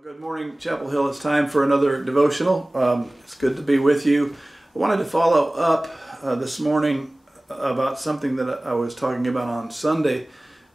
Well, good morning, Chapel Hill. It's time for another devotional. Um, it's good to be with you. I wanted to follow up uh, this morning about something that I was talking about on Sunday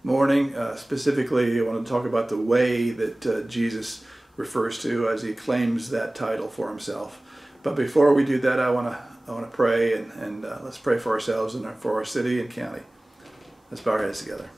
morning. Uh, specifically, I want to talk about the way that uh, Jesus refers to as he claims that title for himself. But before we do that, I want to I want to pray and, and uh, let's pray for ourselves and for our city and county. Let's bow our heads together.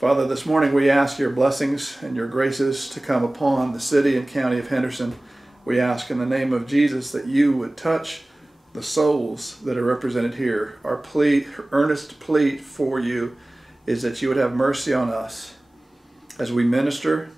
Father, this morning we ask your blessings and your graces to come upon the city and county of Henderson. We ask in the name of Jesus that you would touch the souls that are represented here. Our plea, earnest plea for you is that you would have mercy on us as we minister,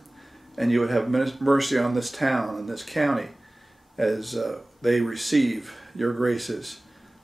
and you would have mercy on this town and this county as uh, they receive your graces.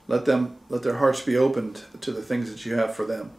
Let them, let their hearts be opened to the things that you have for them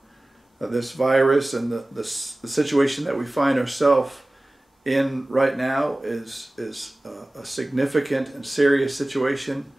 Uh, this virus and the, the, the, situation that we find ourselves in right now is, is a, a significant and serious situation.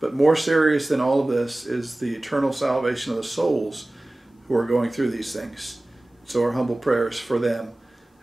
But more serious than all of this is the eternal salvation of the souls who are going through these things. So our humble prayers for them.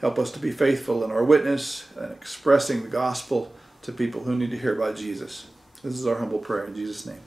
Help us to be faithful in our witness and expressing the gospel to people who need to hear about Jesus. This is our humble prayer in Jesus' name.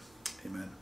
Amen.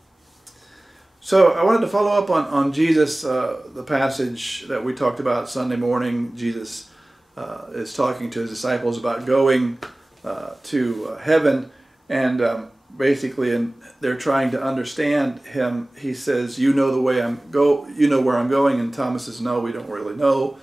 So I wanted to follow up on, on Jesus, uh, the passage that we talked about Sunday morning. Jesus uh, is talking to his disciples about going uh, to uh, heaven, and um, basically, and they're trying to understand him. He says, "You know the way I'm go. You know where I'm going." And Thomas says, "No, we don't really know."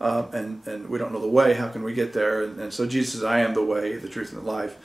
Uh, and, and we don't know the way. How can we get there? And, and so Jesus says, I am the way, the truth, and the life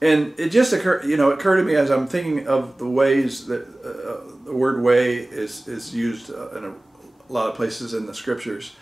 and it just occurred, you know, occurred to me as I'm thinking of the ways that uh, the word "way" is is used uh, in a, a, lot of places in the scriptures,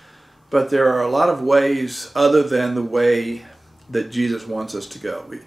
but there are a lot of ways other than the way that Jesus wants us to go. We,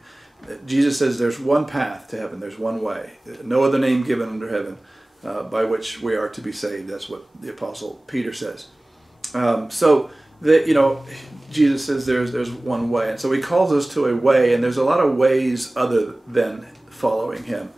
Jesus says there's one path to heaven. There's one way. No other name given under heaven uh, by which we are to be saved. That's what the apostle Peter says. Um, so that you know jesus says there's there's one way. And so he calls us to a way and there's a lot of ways other than following him.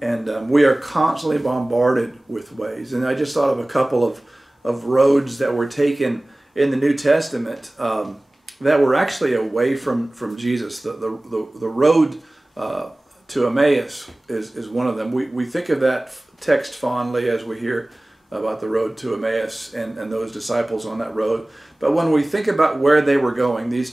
And um, we are constantly bombarded with ways. And i just thought of a couple of of roads that were taken in the new testament um, that were actually away from from jesus. The the, the, the road uh, to emmaus is, is one of them. We, we think of that text fondly as we hear about the road to Emmaus and, and those disciples on that road. But when we think about where they were going, these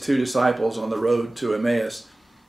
two disciples on the road to Emmaus,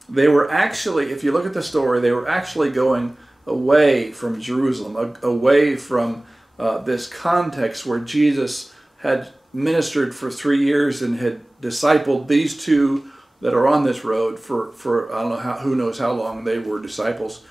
they were actually, if you look at the story, they were actually going away from Jerusalem, away from uh, this context where Jesus had ministered for three years and had discipled these two that are on this road for, for I don't know how, who knows how long they were disciples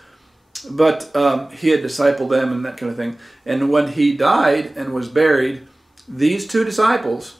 but um, he had discipled them and that kind of thing. And when he died and was buried, these two disciples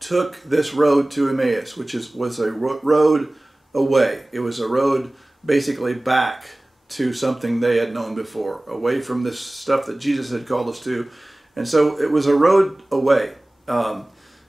took this road to Emmaus, which is was a road away. It was a road basically back to something they had known before, away from this stuff that Jesus had called us to. And so it was a road away. Um,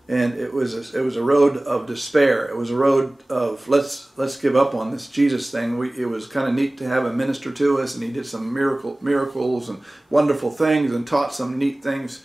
and it was a, it was a road of despair. It was a road of let's let's give up on this Jesus thing. We, it was kind of neat to have him minister to us, and he did some miracle miracles and wonderful things, and taught some neat things.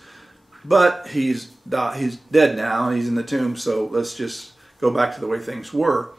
But he's he's dead now, he's in the tomb. So let's just go back to the way things were.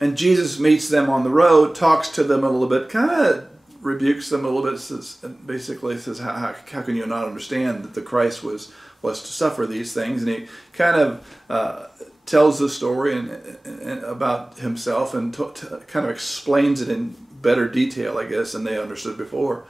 And Jesus meets them on the road, talks to them a little bit, kind of rebukes them a little bit, says, basically says, how, how, how can you not understand that the Christ was was to suffer these things. And he kind of uh, tells the story and, and about himself and kind of explains it in better detail, I guess, than they understood before.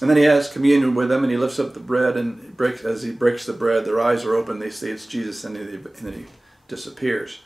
And then he has communion with them, and he lifts up the bread, and breaks, as he breaks the bread, their eyes are open. They see it's Jesus, and, and then he disappears.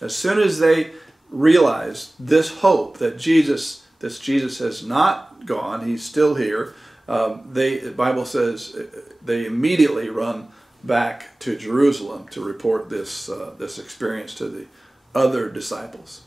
As soon as they realize this hope that Jesus, this Jesus has not gone, he's still here, um, they, the Bible says they immediately run back to Jerusalem to report this, uh, this experience to the other disciples.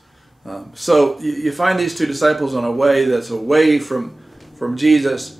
Um, so you, you, find these two disciples on a way that's away from, from Jesus,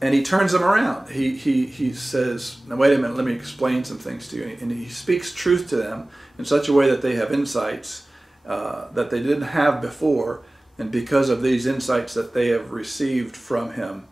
and he turns them around. He, he, he says, now wait a minute, let me explain some things to you. And he speaks truth to them in such a way that they have insights uh, that they didn't have before, and because of these insights that they have received from him,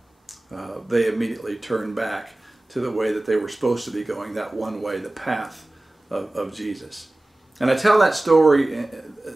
uh, they immediately turn back to the way that they were supposed to be going, that one way, the path of, of Jesus. And I tell that story uh,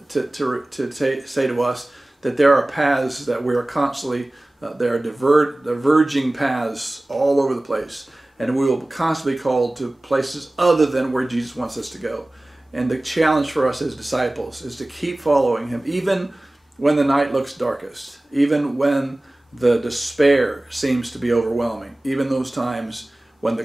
to, to, to say, say to us that there are paths that we are constantly, uh, there are diver, diverging paths all over the place. And we will constantly be called to places other than where Jesus wants us to go. And the challenge for us as disciples is to keep following him, even when the night looks darkest, even when the despair seems to be overwhelming, even those times when the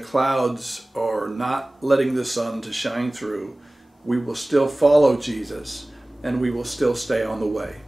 clouds are not letting the sun to shine through, we will still follow Jesus and we will still stay on the way.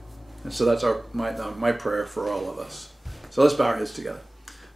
And so that's our my, uh, my prayer for all of us. So let's bow our heads together.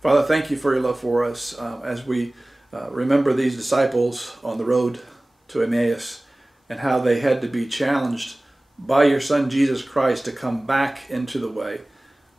Father, thank you for your love for us um, as we uh, remember these disciples on the road to Emmaus and how they had to be challenged by your Son Jesus Christ to come back into the way.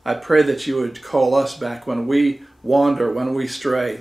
I pray that you would call us back when we wander, when we stray,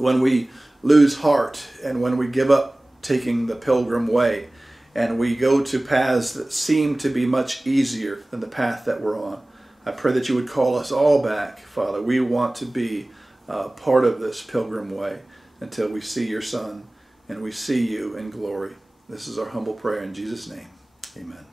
when we lose heart, and when we give up taking the pilgrim way, and we go to paths that seem to be much easier than the path that we're on. I pray that you would call us all back, Father. We want to be uh, part of this pilgrim way until we see your Son and we see you in glory. This is our humble prayer in Jesus' name. Amen.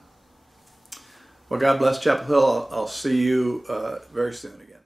Well, God bless Chapel Hill. I'll, I'll see you uh, very soon again.